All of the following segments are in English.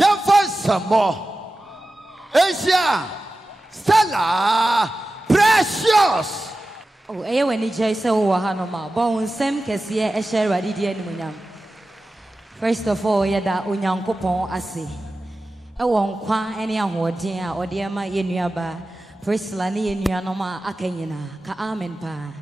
yɛmfa nsɛmmɔ ɛnhyia stella precious. Ɛyɛ w'ani gye sɛ wowɔ ha no ma. Bɔ wo nsɛm kɛseɛ ɛhyɛ awurade di animonyam first of all yɛda onyankopɔn ase. Ɛwɔ nkwa ne ahoɔden a ɔde ama yɛn nuabaa priscilla ne yɛn nuanom a aka nyinaa ka amen paa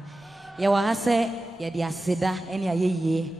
yɛwɔ ha sɛ yɛde aseda ne ayɛyie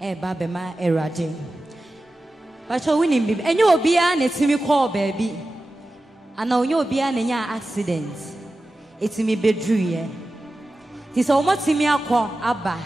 ɛreba bɛma awurade bakyɛ wonim bibi ɛnyɛ obiara na ɛtumi kɔɔ baabi anaa ɔnyɛ obiara na ɛnyɛ accident. Ɛtumi bɛduruiɛ nti sɛ wɔmatumi akɔ aba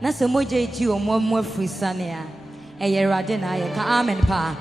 na sɛ mogya eti wɔn amu afiri sane a ɛyɛ awurade na ayɛ ka amen paa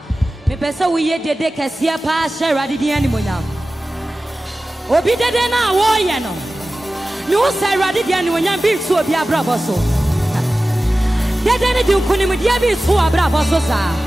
mepɛ sɛ woyɛ dede kɛseɛ paa hyɛ awurade din animonyam obi dede no a wɔreyɛ no. Ne wo sɛ awurade din animonyam bi nto obi abrabɔ so. Dede no de nkonimdeɛ bi to wɔ abrabɔ so saa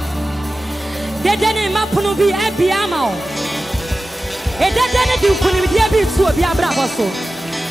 bi so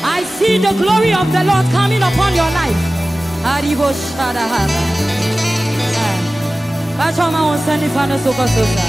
I see the glory of the Lord coming upon your life. Aribo Shadahara. Bachoma eh. won send fano so kososa.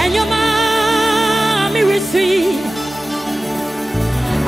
And your mommy.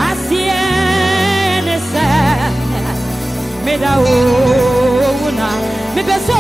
I see una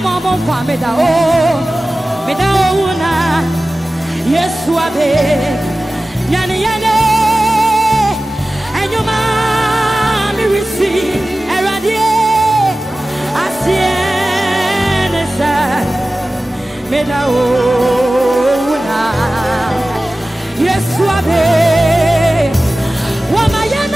awurade ama ɔmo nkwa meda o meda owu na yesu abe yane ɛnyoma meresi awurade aseɛ ne sɛ meda owu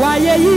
wayɛ yi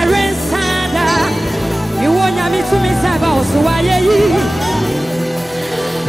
ɛrɛ nsaada iwɔ nyame tumi sɛ ɛba wo so wayɛ yi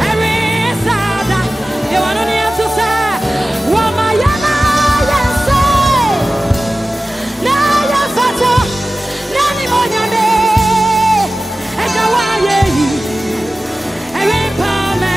ɛrɛ nsaada ɛwɔ no ne yɛto sɛ wɔma yɛ na yɛ sɛ na yɛ na ne mɔ nyame ɛda wayɛ yi ɛrɛ mpamɛ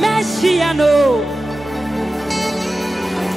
mɛhyia no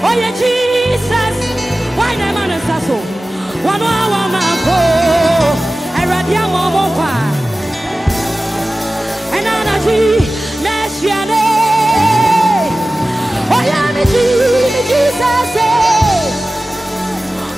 mẹ́ṣíyànó oyè jesus why na man nsa so? Wɔn a wɔn ma ko awurade ama wɔn kɔ a ɛna anagye mɛhyia ne ɔyɛ me gyi sase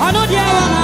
ɔno deɛ wɔn ma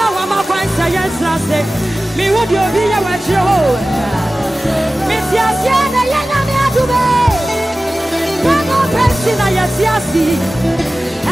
na wɔma kwan sɛ yɛnsra se mewo deɛ obi yɛ wɔakyerɛ hɔ mesiaseɛ na yɛ nyame adome pɛno pɛsi na yɛsiase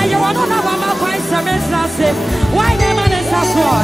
ɛyɛ wɔno na wɔma kwan sɛ mensra se wae ne ma ne nsa soɔ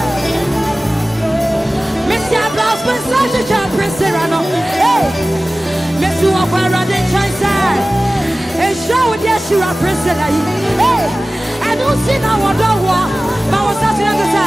mesi ablas pensa hyehyɛ presera no mesi wɔ kɔ awurade nkyɛn sɛ ɛhyira wo de ahyira presera yi ɛno si na wɔdɔ woɔ ko sɛ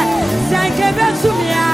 sɛ nka bɛtumi a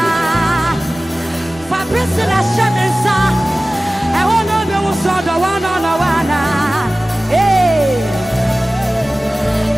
fa presera hyɛ me nsa ɛhɔ na bɛwu sɛ ɔdɔ wa na ɔnɔ wa na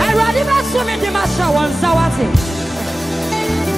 awurade bɛso me de mahyɛ wɔ nsa wate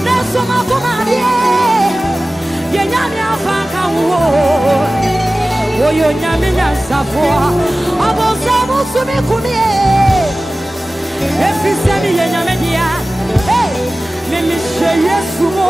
na so makoma adeɛ yɛnyame afa nka wo woyɛ onyame nyansafoɔ ɔbɔnsɛ mo so me kumie. Ɛfiri sɛ meyɛ nyame memehyɛ yesu mu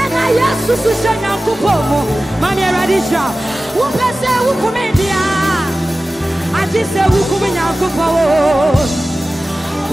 ɛna yesu so hyɛ nyankopɔn mu mame awurade hyira wopɛ sɛ wokome dea agye sɛ wokum nyankopɔn o.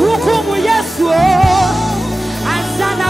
Wokum yesu o ansa na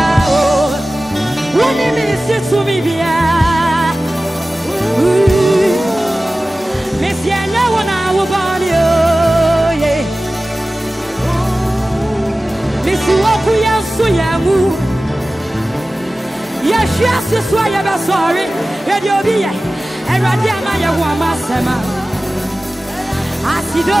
asido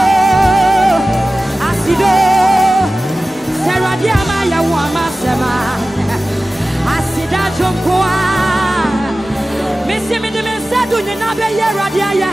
asido. Sɛ awurade ama yɛho ama asɛm a asida dwonko a mesi mede me nsa do nyinaa bɛyɛ awurade ayɛ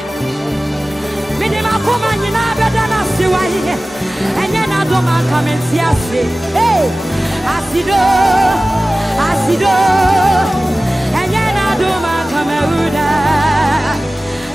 mede makoma nyinaa bɛda no ase wayɛ ɛnyɛ n'adom anka me nte ase Hey! asido asido. Ɛnyɛ n'adom anka mawuda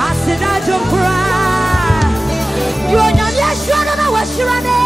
aseda dwonkora deɛ hyirade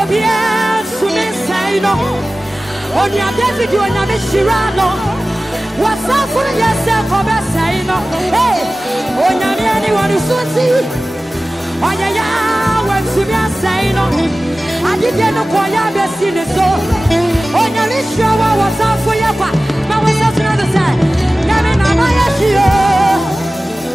obiara sumi nsɛn no onua david onyame hyira no wasaafo no yɛ sɛ kɔbɛ sɛn no ee onyame ani wɔn so ti ɔyɛ yɛ wɔntumi asɛn no adedeɛ no kɔɔ yɛ abɛsi ne so onyame hyira wɔ wasaafo yɛ kwa.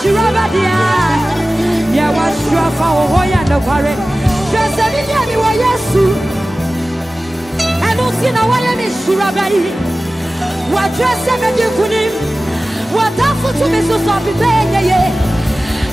shirabadia ya washua fa ohoya na kware twese bibia mi wa yesu ɛno si na wayɛ me shiraba yi wɔtwerɛ sɛ medi nkonim wɔtamfo to me so sɛ ɔpepɛ ɛnyɛye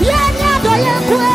yɛnyɛ adɔyɛ nkoe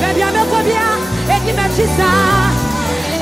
baabi a mɛkɔ bia ɛdi m'akyi saa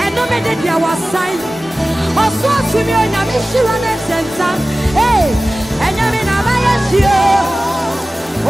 ɛno mede deɛ wɔsae ɔso asumi onyame hyira ne nsɛnsam ee ɛnyame na abayɛ hyi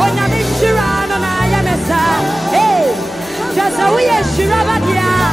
onyame nhyira no na ayɛ me saa ee kyerɛ a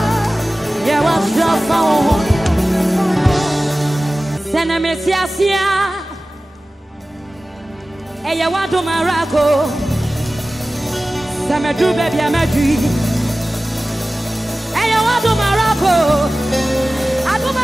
yɛwɔserɛ fa wo ho sɛ na mesi a madui ɛyɛ woadom arako adom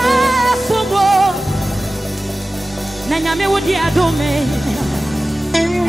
asomo na nyame wo de adome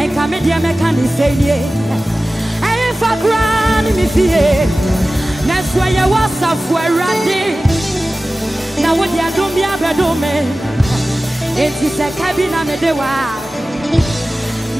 ɛnka me deɛ mɛka ne sɛ nie ɛyemfa koraa ne me fie nanso ɛyɛ wɔ asafo awurade na wo de adom bi abɛdome enti sɛ ka bi na mede wa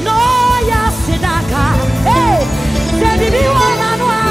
na ɔyɛ asedaka Hey! sɛ biribi wɔ n'ano a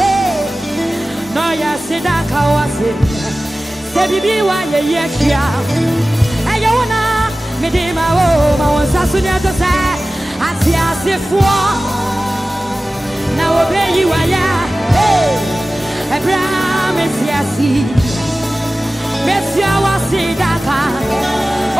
hey! na ɔyɛ asedaka wɔ ase sɛ biribi wɔ ayɛyi ahyia ɛyɛ wo me dit ma oh ma on sa sunya to sa a si a si fo na o be yi wa ya e bra me si a si. Me si a wa si da ka.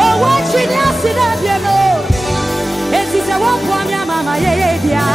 O wa chi ni a si da bi e no. E si se wo po mi a mama ye ye di a.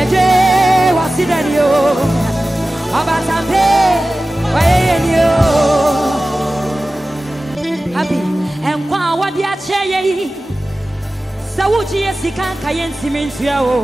E je wa si da ni o. O ba sa pe wa ye ye ni o o. sɛ wogye yɛ sika nka yɛ ntimi ntua o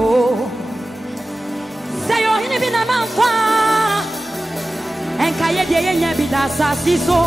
sɛ yɛ ɔhene bi na ma nkwa ɛnka yɛ deɛ yɛnya bi da asase so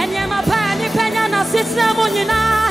ɛnneɛma paa nipa nya na setena mu nyinaa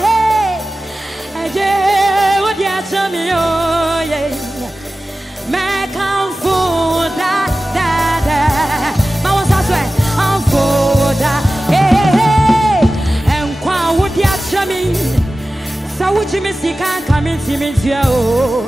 me sika nka mentimi ntua o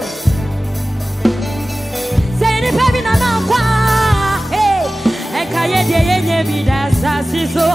sɛ nipa bi na nankwa hey, ɛka yɛ deɛ yɛnyɛ bi da asase so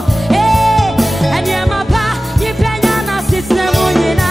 ɛnneɛma pa nipa nya na setena mu nyina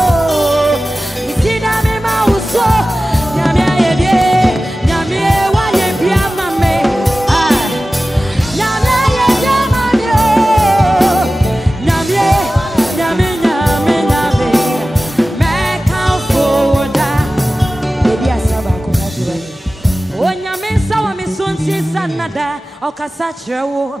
ɔkasa wo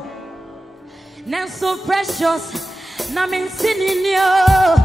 nanso precious na me nsi ne ni o.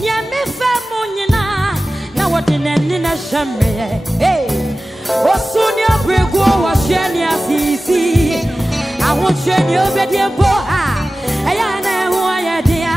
Nea mefɛ mu nyinaa na wɔde n'ani na hyɛ meɛ Hey! osu ne abregu wɔhwɛ ne asisi. Ahokyerɛ ne obɛdeɛ mpo a ɛyɛ na ɛho ayɛ den a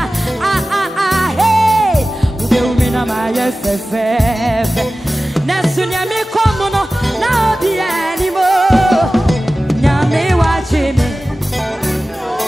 a a hey! Wobɛwu me na maayɛ fɛfɛɛfɛ na so nea mekɔ mu no me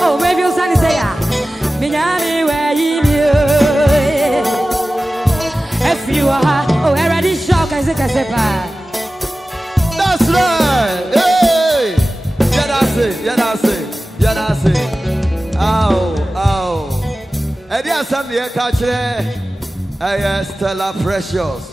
Oh, maybe you stand and say, ah, me nyame where you If you are, oh, already shock, I say, I say. That's right. Hey. Yeah, that's it. Yeah, that's it. Yeah, that's it. Ow, ow. Ẹdi asam yẹ ká kyerẹ ẹyẹ Stella Precious.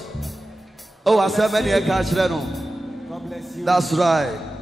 Oh, ẹni yẹ ká kyerẹ no. That's right.